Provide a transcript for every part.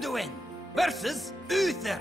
Anduin versus Uther.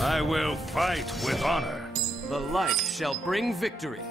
I will fight with honor. The light shall bring victory.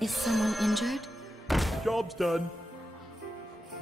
Is someone injured? Job's done.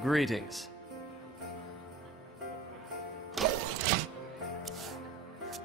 Greetings.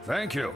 Thank you.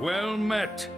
Well met.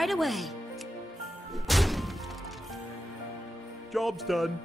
Right away. Job's done.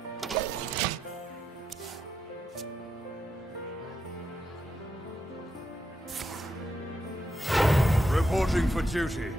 Reporting for duty.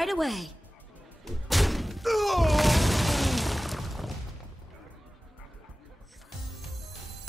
Right away.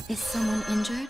Is someone injured?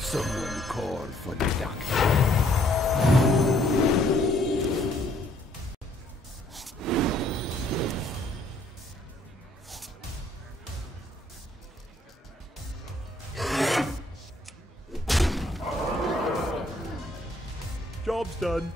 Someone call for the doctor. Job's done.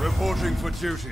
Reporting for duty.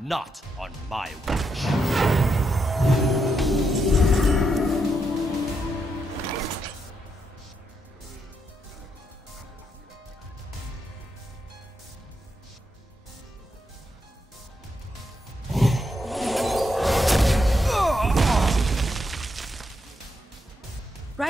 Not on my watch.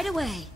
Away.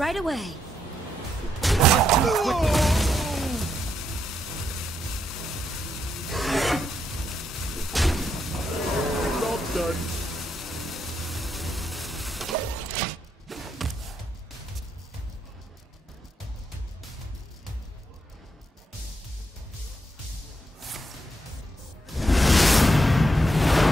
Right away. Done.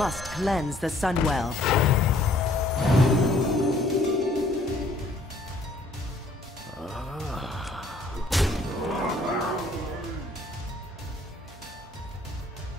Must cleanse the Sunwell.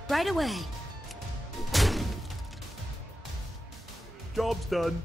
Right away. Job's done.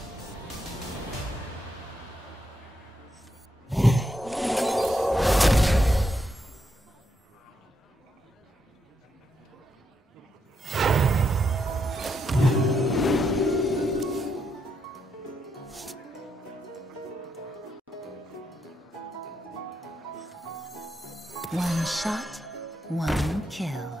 One shot, one kill.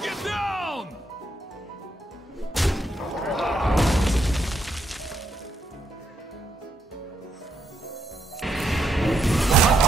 Get down!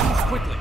Move quickly.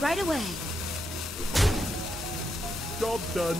Right away. Job's done.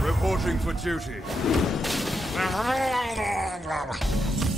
Reporting for duty.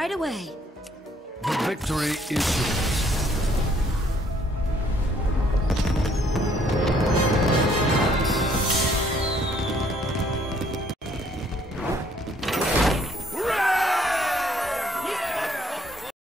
Right away. The victory is yours.